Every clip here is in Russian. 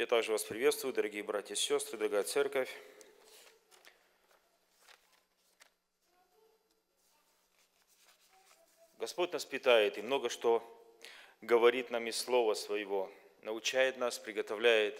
Я также вас приветствую, дорогие братья и сестры, дорогая церковь. Господь нас питает и много что говорит нам из Слова Своего, научает нас, приготовляет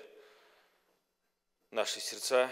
наши сердца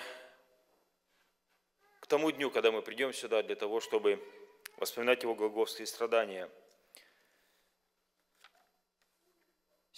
к тому дню, когда мы придем сюда для того, чтобы воспоминать Его голговские страдания.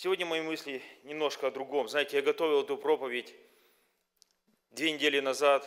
Сегодня мои мысли немножко о другом. Знаете, я готовил эту проповедь две недели назад.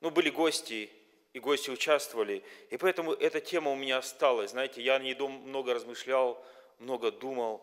Ну, были гости, и гости участвовали. И поэтому эта тема у меня осталась. Знаете, я не дом много размышлял, много думал.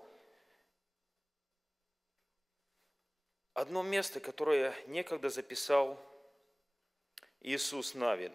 Одно место, которое некогда записал Иисус Навин.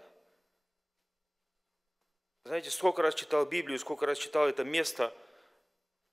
Знаете, сколько раз читал Библию, сколько раз читал это место,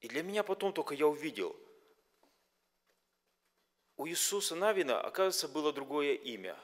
и для меня потом только я увидел. У Иисуса Навина, оказывается, было другое имя.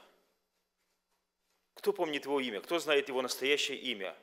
Кто помнит его имя? Кто знает его настоящее имя?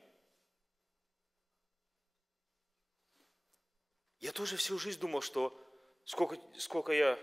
Я тоже всю жизнь думал, что сколько, сколько я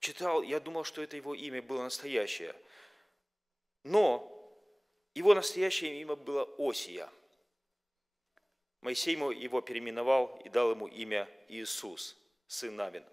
читал, я думал, что это его имя было настоящее. Но его настоящее имя было Осия. Моисей его переименовал и дал ему имя Иисус, сын Навин.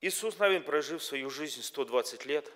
Иисус Навин, прожив свою жизнь 120 лет,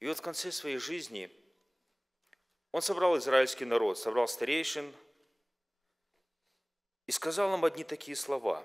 и вот в конце своей жизни он собрал израильский народ, собрал старейшин и сказал нам одни такие слова.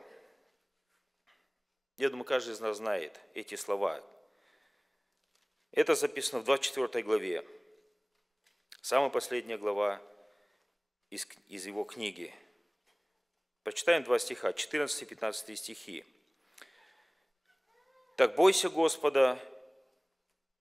Я думаю, каждый из нас знает эти слова. Это записано в 24 главе. Самая последняя глава из, из его книги. Прочитаем два стиха, 14 и 15 стихи. «Так бойся Господа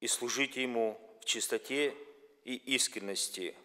и служите Ему в чистоте и искренности.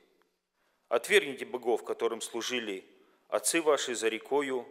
Отвергните богов, которым служили отцы ваши за рекою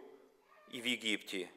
и в Египте,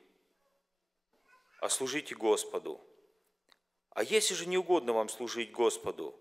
а служите Господу. А если же не угодно вам служить Господу,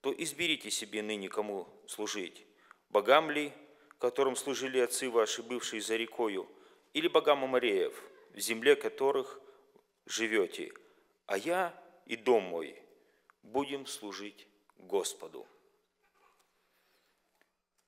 то изберите себе ныне кому служить, богам ли, которым служили отцы ваши, бывшие за рекою, или богам Амареев, в земле которых живете, а я и дом мой будем служить Господу.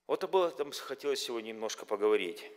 Вот об этом хотелось сегодня немножко поговорить.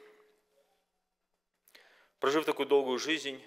Прожив такую долгую жизнь,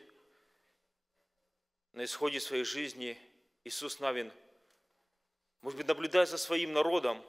на исходе своей жизни Иисус Навин – может быть, наблюдая за своим народом,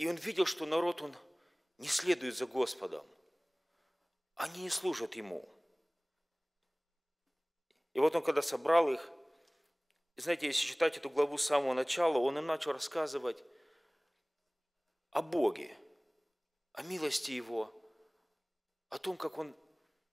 и он видел, что народ, он не следует за Господом. Они не служат Ему. И вот он, когда собрал их, знаете, если читать эту главу с самого начала, он им начал рассказывать о Боге, о милости Его, о том, как Он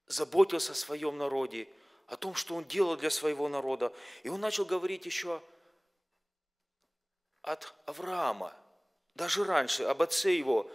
заботился о своем народе, о том, что Он делал для своего народа. И он начал говорить еще от Авраама, даже раньше, об отце его,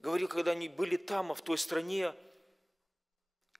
говорил, когда они были там, а в той стране,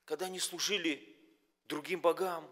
когда они служили другим богам.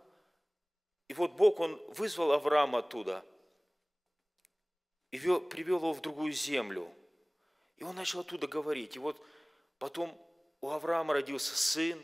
И вот Бог, Он вызвал Авраама оттуда и вел, привел его в другую землю. И он начал оттуда говорить. И вот потом у Авраама родился сын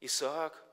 Исаак,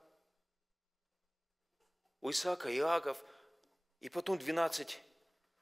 у Исаака Иаков, и потом 12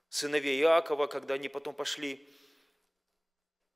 сыновей Иакова, когда они потом пошли,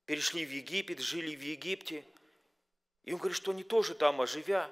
перешли в Египет, жили в Египте. И он говорит, что они тоже там, оживя,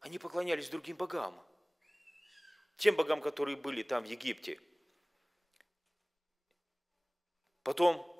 они поклонялись другим богам. Тем богам, которые были там в Египте. Потом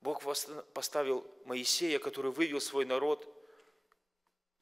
Бог поставил Моисея, который вывел свой народ,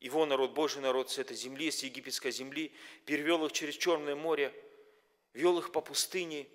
его народ, Божий народ с этой земли, с египетской земли, перевел их через Черное море – вел их по пустыне,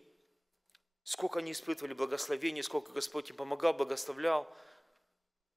сколько они испытывали благословения, сколько Господь им помогал, благословлял,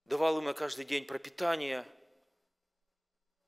давал им на каждый день пропитание,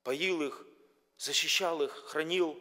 поил их, защищал их, хранил.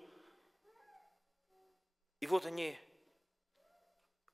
И вот они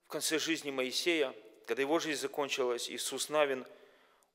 в конце жизни Моисея, когда его жизнь закончилась, Иисус Навин,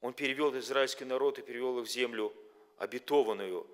он перевел израильский народ и перевел их в землю обетованную.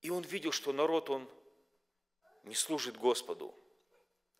И он видел, что народ, он не служит Господу,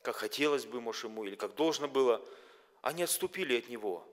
как хотелось бы, может, ему, или как должно было, они отступили от него.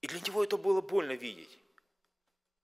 И для него это было больно видеть.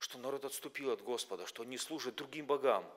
что народ отступил от Господа, что они служат другим богам.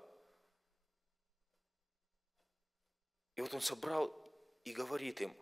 И вот он собрал и говорит им,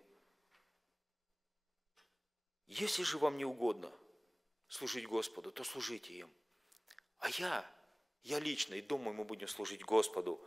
если же вам не угодно служить Господу, то служите им. А я, я лично и думаю, мы будем служить Господу.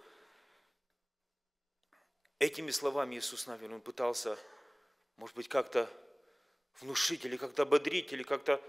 Этими словами Иисус, наверное, он пытался, может быть, как-то внушить или как-то ободрить, или как-то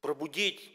пробудить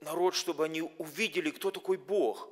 народ, чтобы они увидели, кто такой Бог.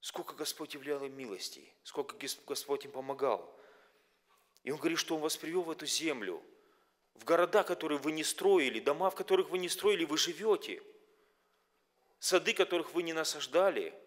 Сколько Господь являл им милости, сколько Господь им помогал. И Он говорит, что Он вас привел в эту землю, в города, которые вы не строили, дома, в которых вы не строили, вы живете, сады, которых вы не насаждали,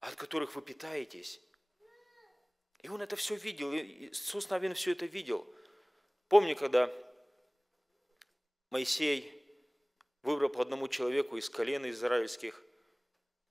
от которых вы питаетесь. И он это все видел, Иисус, наверное, все это видел. Помню, когда Моисей выбрал по одному человеку из колен израильских,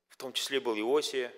в том числе был Иосия,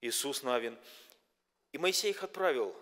Иисус Навин. И Моисей их отправил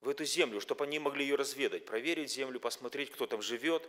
в эту землю, чтобы они могли ее разведать, проверить землю, посмотреть, кто там живет.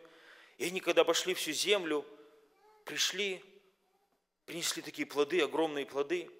И они, когда обошли всю землю, пришли, принесли такие плоды, огромные плоды.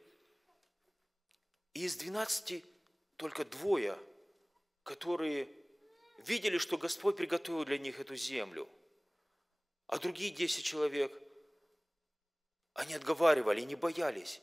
И из двенадцати только двое, которые видели, что Господь приготовил для них эту землю. А другие десять человек, они отговаривали, не боялись.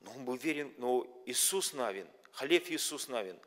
Но он был уверен, но Иисус Навин, Халев Иисус Навин,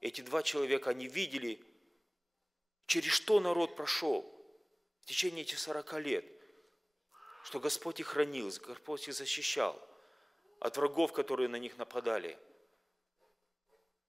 эти два человека, они видели, через что народ прошел в течение этих сорока лет, что Господь их хранил, Господь их защищал от врагов, которые на них нападали –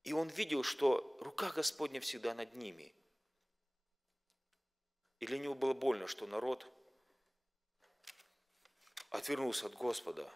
и он видел, что рука Господня всегда над ними. И для него было больно, что народ отвернулся от Господа,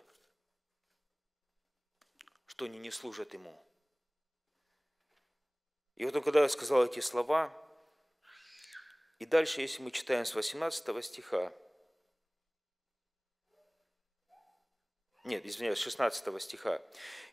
что они не служат Ему. И вот он, когда сказал эти слова, и дальше, если мы читаем с 18 стиха, нет, извиняюсь, 16 стиха.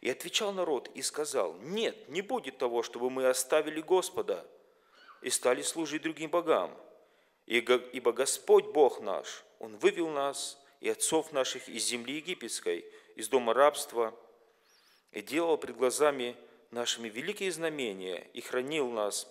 «И отвечал народ и сказал, нет, не будет того, чтобы мы оставили Господа и стали служить другим богам, ибо Господь Бог наш, Он вывел нас и отцов наших из земли египетской, из дома рабства, и делал пред глазами нашими великие знамения, и хранил нас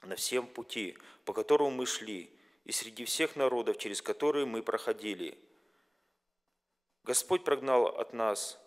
на всем пути, по которому мы шли, и среди всех народов, через которые мы проходили – Господь прогнал от нас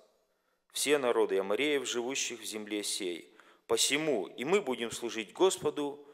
все народы Амареев, живущих в земле сей. Посему и мы будем служить Господу,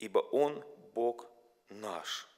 ибо Он Бог наш.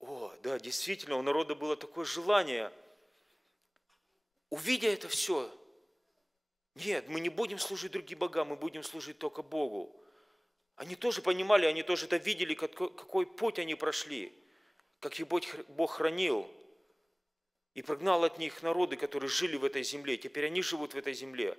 О, да, действительно, у народа было такое желание, увидя это все, нет, мы не будем служить другим богам, мы будем служить только Богу. Они тоже понимали, они тоже это видели, какой, какой путь они прошли, как их Бог хранил – и прогнал от них народы, которые жили в этой земле. Теперь они живут в этой земле.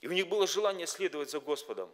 И у них было желание следовать за Господом.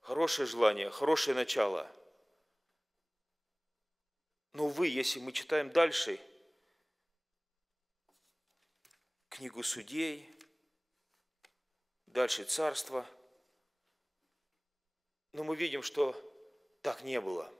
Хорошее желание, хорошее начало. Но, увы, если мы читаем дальше книгу судей, дальше царство, но мы видим, что так не было.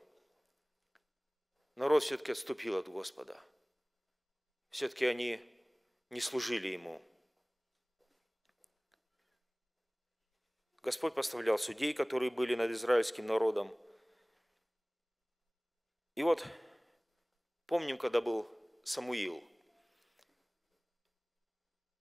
Народ все-таки отступил от Господа – все-таки они не служили Ему. Господь поставлял судей, которые были над израильским народом. И вот помним, когда был Самуил.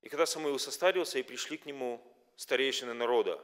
И когда Самуил состарился, и пришли к нему старейшины народа,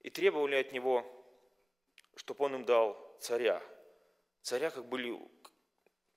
и требовали от него, чтобы он им дал царя. Царя, как были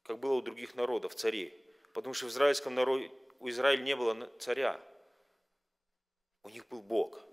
как было у других народов, царей. Потому что в израильском народе, у Израиля не было царя. У них был Бог.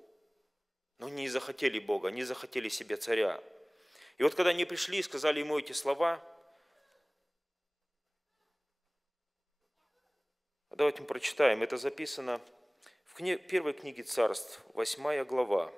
Но они не захотели Бога, они захотели себе царя. И вот когда они пришли и сказали ему эти слова, давайте мы прочитаем, это записано в первой книге царств, 8 глава,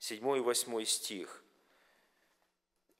7 и 8 стих.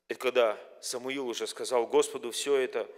Это когда Самуил уже сказал Господу все это.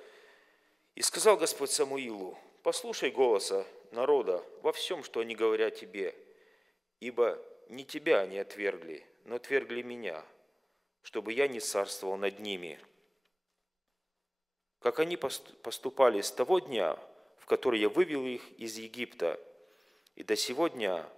И сказал Господь Самуилу, послушай голоса народа во всем, что они говорят тебе, Ибо не тебя они отвергли, но отвергли меня, чтобы я не царствовал над ними. Как они поступали с того дня, в который я вывел их из Египта, и до сего дня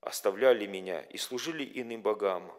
оставляли меня и служили иным богам,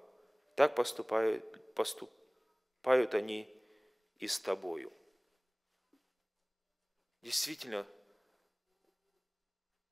так поступают, поступают они и с тобою. Действительно,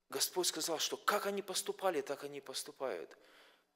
Господь сказал, что как они поступали, так они поступают.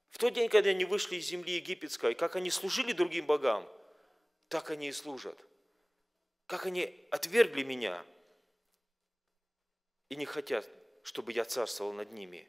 В тот день, когда они вышли из земли египетской, как они служили другим богам, так они и служат. Как они отвергли меня и не хотят, чтобы я царствовал над ними.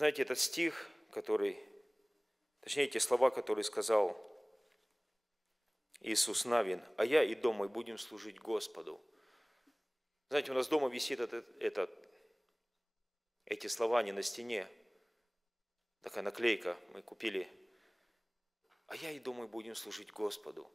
Знаете, этот стих, который, точнее, эти слова, которые сказал Иисус Навин, а я и дом мой будем служить Господу. Знаете, у нас дома висит этот, этот, эти слова не на стене, такая наклейка мы купили. А я и мой будем служить Господу.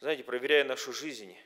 Знаете, проверяя нашу жизнь,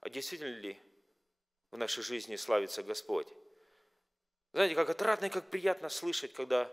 а действительно ли в нашей жизни славится Господь? Знаете, как отрадно и как приятно слышать, когда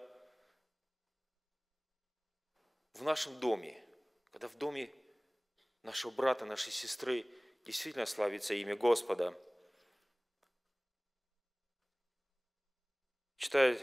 в нашем доме, когда в доме нашего брата, нашей сестры действительно славится имя Господа. Читая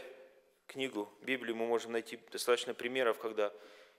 книгу, Библию, мы можем найти достаточно примеров, когда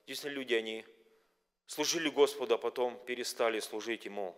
действительно люди, они служили Господу, а потом перестали служить Ему.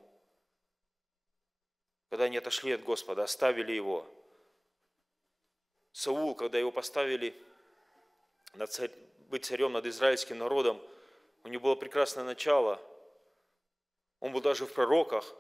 Когда они отошли от Господа, оставили Его. Саул, когда его поставили на царь, быть царем над израильским народом, у него было прекрасное начало – он был даже в пророках,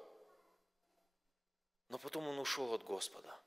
но потом он ушел от Господа.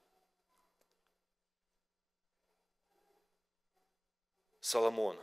Соломон.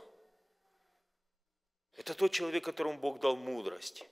Это тот человек, которому Бог дал мудрость,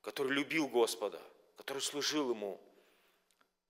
который любил Господа, который служил Ему.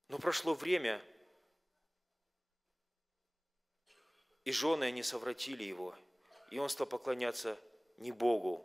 Но прошло время, и жены они совратили его, и он стал поклоняться не Богу,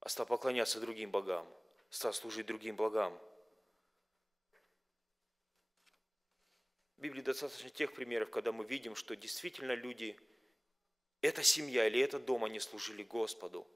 а стал поклоняться другим богам, стал служить другим богам. В Библии достаточно тех примеров, когда мы видим, что действительно люди, эта семья или этот дом, они служили Господу.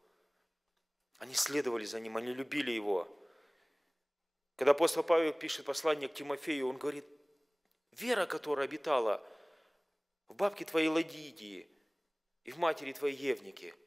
Они следовали за Ним, они любили Его. Когда апостол Павел пишет послание к Тимофею, он говорит, вера, которая обитала в бабке твоей Ладидии и в матери твоей Евнике –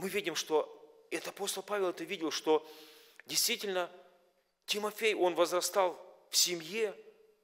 мы видим, что это апостол Павел это видел, что действительно Тимофей, он возрастал в семье,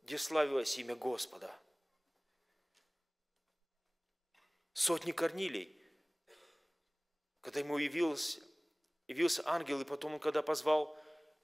где славилось имя Господа. Сотни Корнилий, когда ему явился, явился ангел, и потом он, когда позвал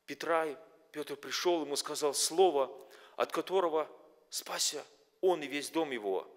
Петра, и Петр пришел, ему сказал слово, от которого спасся он и весь дом его.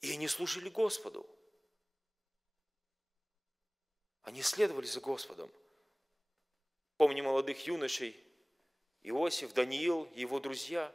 И они служили Господу. Они следовали за Господом. Помни молодых юношей, Иосиф, Даниил и его друзья,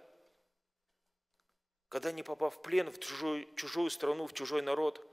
когда не попав в плен в чужую, чужую страну, в чужой народ,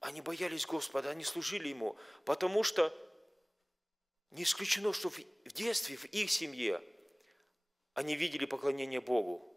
они боялись Господа, они служили Ему, потому что не исключено, что в детстве, в их семье, они видели поклонение Богу.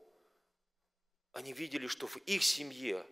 Они видели, что в их семье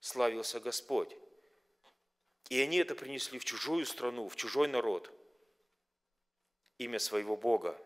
славился Господь. И они это принесли в чужую страну, в чужой народ, имя своего Бога.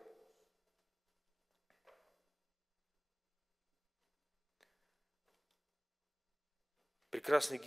Прекрасный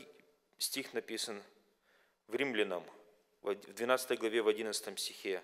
стих написан в Римлянам, в 12 главе, в 11 стихе.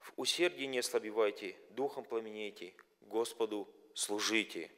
«В усердии не ослабевайте, духом пламенейте, Господу служите».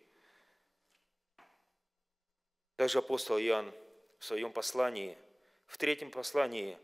Также апостол Иоанн в своем послании, в третьем послании,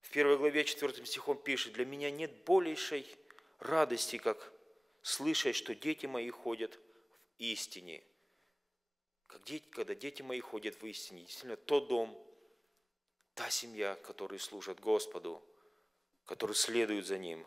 в первой главе, четвертым стихом пишет, «Для меня нет большей радости, как слышать, что дети мои ходят в истине». Как дети, когда дети мои ходят в истине, действительно, тот дом, та семья, которые служат Господу, которые следуют за Ним.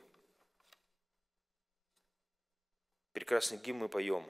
Прекрасный гимн мы поем.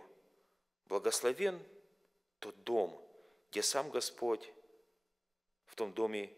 Благословен тот дом, где сам Господь в том доме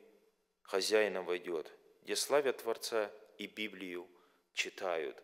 хозяином войдет, где славят Творца и Библию читают.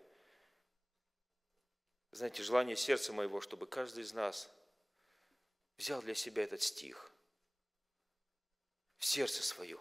Знаете, желание сердца моего, чтобы каждый из нас взял для себя этот стих в сердце свое,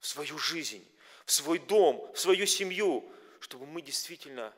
в свою жизнь, в свой дом, в свою семью, чтобы мы действительно,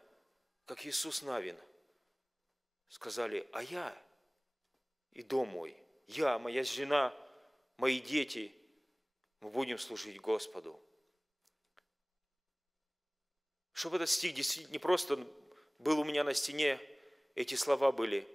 как Иисус Навин, сказали, а я и дом мой, я, моя жена, мои дети, мы будем служить Господу. Чтобы этот стих действительно не просто был у меня на стене, эти слова были,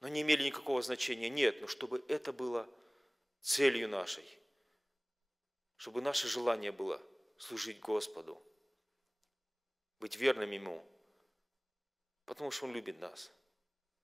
но не имели никакого значения. Нет, но чтобы это было целью нашей, чтобы наше желание было служить Господу, быть верным Ему, потому что Он любит нас,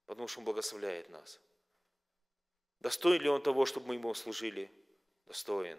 потому что Он благословляет нас. Достоин ли Он того, чтобы мы Ему служили? Достоин.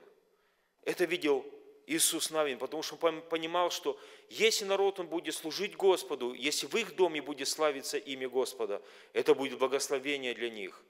Это видел Иисус Навин, потому что он понимал, что если народ он будет служить Господу, если в их доме будет славиться имя Господа, это будет благословение для них.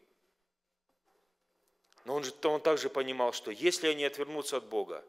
Но он, же, он также понимал, что если они отвернутся от Бога,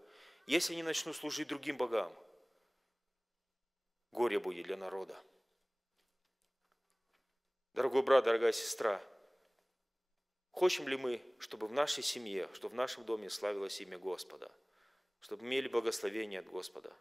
если они начнут служить другим богам, горе будет для народа. Дорогой брат, дорогая сестра, хотим ли мы, чтобы в нашей семье, чтобы в нашем доме славилось имя Господа – чтобы имели благословение от Господа.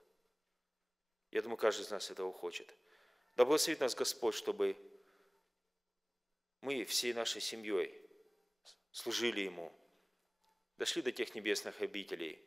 Я думаю, каждый из нас этого хочет. Да благословит нас Господь, чтобы мы всей нашей семьей служили Ему, дошли до тех небесных обителей.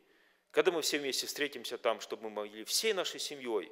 Когда мы все вместе встретимся там, чтобы мы могли всей нашей семьей,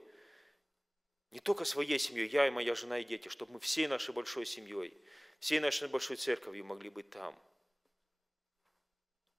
не только своей семьей, я и моя жена и дети, чтобы мы всей нашей большой семьей, всей нашей большой церковью могли быть там,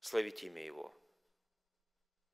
славить имя Его.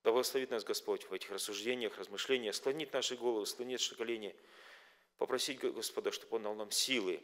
Да благословит нас Господь в этих рассуждениях, размышлениях, склонить наши головы, склонить наши колени, попросить Господа, чтобы Он дал нам силы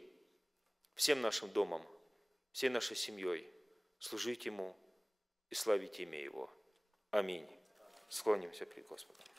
всем нашим домам, всей нашей семьей служить Ему и славить имя Его. Аминь. Склонимся перед Господом.